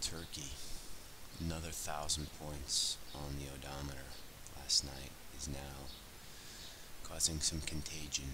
Turkey, another thousand points on the odometer last night is now causing some contagion.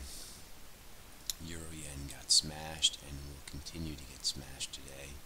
Euro yen got smashed and will continue to get smashed today.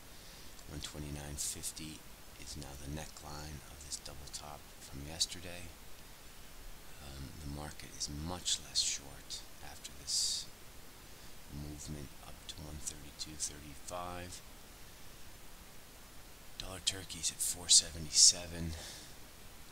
129.50 is now the neckline of this double top from yesterday. Um, the market is much less short after this movement up to 132.35. Dollar turkey's at 477.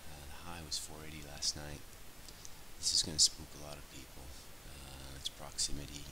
Uh, the high was 480 last night. This is going to spook a lot of people. Uh, its proximity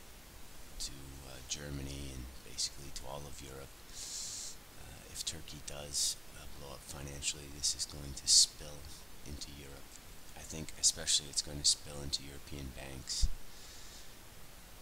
to uh, Germany and basically to all of Europe. Uh, if Turkey does uh, blow up financially, this is going to spill into Europe. I think especially it's going to spill into European banks.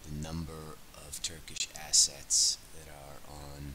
The number of Turkish assets that are on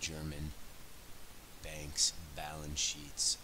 German banks' balance sheets,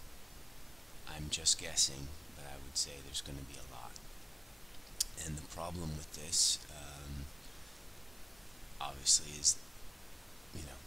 I'm just guessing, but I would say there's going to be a lot. And the problem with this, um, obviously, is you know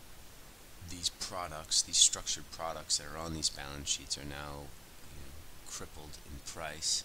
these products, these structured products that are on these balance sheets are now you know, crippled in price.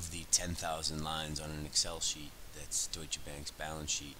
Of the 10,000 lines on an Excel sheet that's Deutsche Bank's balance sheet,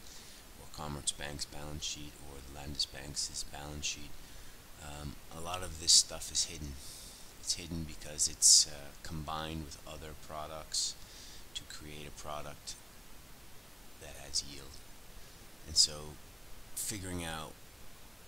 or Commerzbank's balance sheet, or the Landesbank's balance sheet, um, a lot of this stuff is hidden. It's hidden because it's uh, combined with other products to create a product that has yield. And so figuring out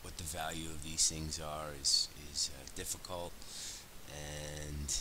what the value of these things are is, is uh, difficult and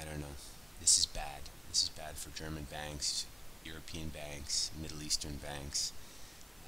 I don't know. This is bad. This is bad for German banks, European banks, Middle Eastern banks,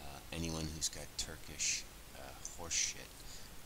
uh, anyone who's got Turkish uh, horse shit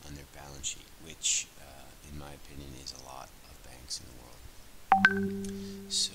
on their balance sheet, which, uh, in my opinion, is a lot of banks in the world. So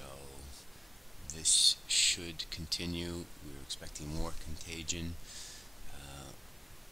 this should continue. We're expecting more contagion. Uh,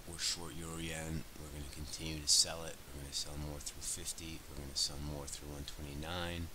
we're short euro yen. We're going to continue to sell it. We're going to sell more through 50. We're going to sell more through 129.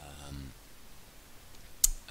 Um,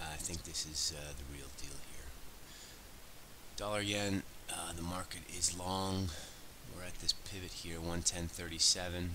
I think this is uh, the real deal here. Dollar yen, uh, the market is long. We're at this pivot here, 110.37,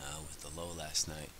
uh, with the low last night.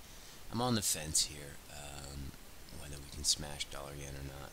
I'm on the fence here, um, whether we can smash dollar yen or not.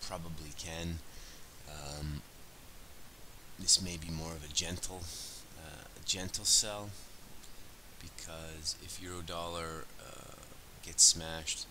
Probably can. Um, this may be more of a gentle, uh, a gentle sell, because if euro dollar uh, gets smashed,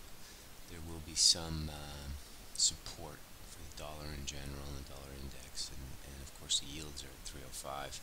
there will be some uh, support for the dollar in general and the dollar index, and, and of course the yields are at 305.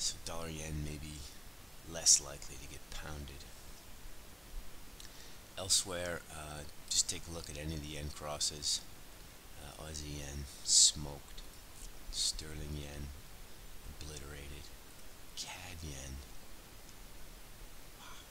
So dollar yen may be less likely to get pounded. Elsewhere, uh, just take a look at any of the yen crosses. Uh, Aussie yen smoked, sterling yen obliterated, CAD yen. Wow.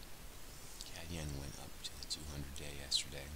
CAD yen went up to the 200 day yesterday.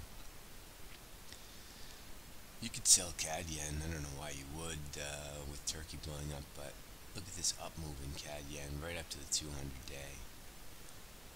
You could sell CAD yen. I don't know why you would uh, with Turkey blowing up, but look at this up move in CAD yen right up to the 200 day.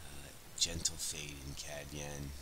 Uh, gentle fade in CAD yen.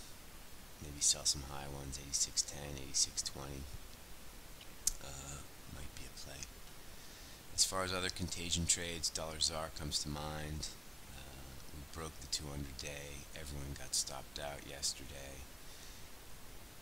Maybe sell some high ones, 86.10, 86.20. Uh, might be a play. As far as other contagion trades, dollar ZAR comes to mind. Uh, we broke the 200 day. Everyone got stopped out yesterday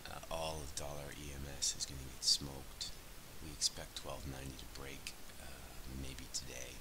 uh, all of dollar EMS is smoked. We expect 1290 to break uh, maybe today.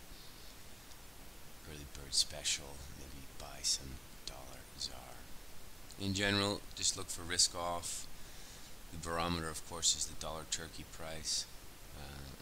Early bird special, maybe buy some dollar ZAR. In general, just look for risk off. The barometer, of course, is the dollar turkey price. Uh,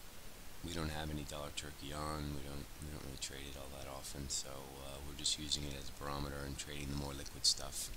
we don't have any dollar turkey on. We don't we don't really trade it all that often, so uh, we're just using it as a barometer and trading the more liquid stuff.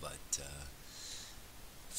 But uh,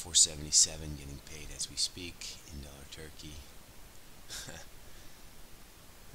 477 getting paid as we speak in dollar turkey.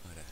what a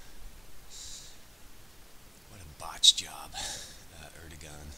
what a botch job uh, Erdogan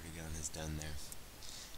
Erdogan has done there.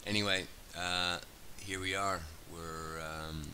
Anyway, uh, here we are. We're um,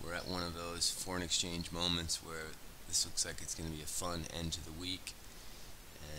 we're at one of those foreign exchange moments where this looks like it's going to be a fun end to the week,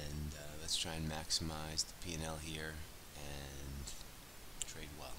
and uh, let's try and maximize the P&L here and trade well.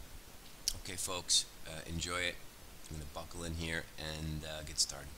Okay, folks, uh, enjoy it. I'm going to buckle in here and uh, get started.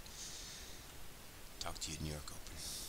Talk to you at New York Open.